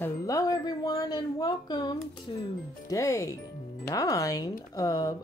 Hello, everyone, and welcome to day nine of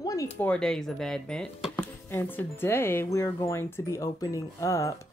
24 days of Advent. And today we're going to be opening up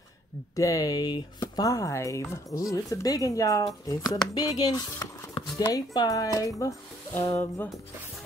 day five. Ooh, it's a big one, y'all. It's a big one. Day five of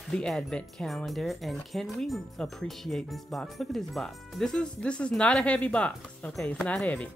the Advent calendar. And can we appreciate this box? Look at this box. This is this is not a heavy box. Okay, it's not heavy.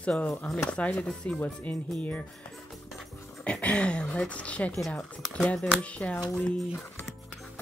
So I'm excited to see what's in here. Let's check it out together, shall we?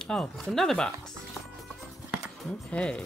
Oh, it's another box. Okay.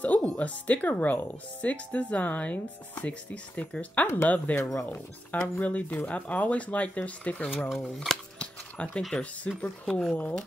So, ooh, a sticker roll. Six designs, 60 stickers. I love their rolls. I really do. I've always liked their sticker rolls. I think they're super cool.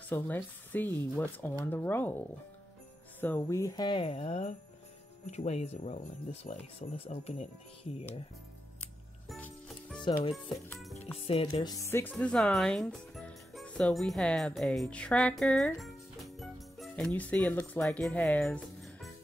So let's see what's on the roll. So we have, which way is it rolling? This way. So let's open it here. So it's, it said there's six designs. So we have a tracker. And you see it looks like it has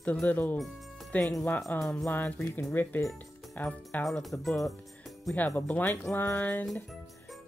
the little thing um, lines where you can rip it out, out of the book. We have a blank line.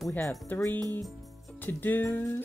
We have three to-dos.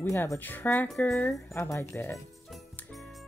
We have a tracker. I like that.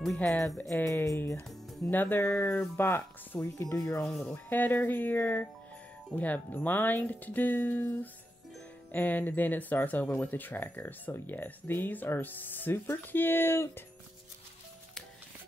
We have a another box where you can do your own little header here. We have lined to-dos. And then it starts over with the tracker. So yes, these are super cute.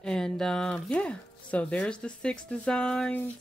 And um, yeah, so there's the six designs.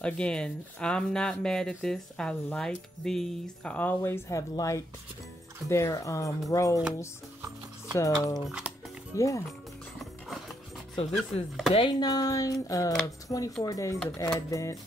Again, I'm not mad at this. I like these. I always have liked their um, rolls. So yeah. So this is day nine of 24 days of Advent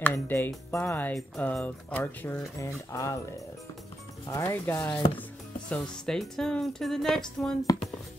and day five of Archer and Olive. All right, guys. So stay tuned to the next one.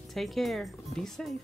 Take care. Be safe.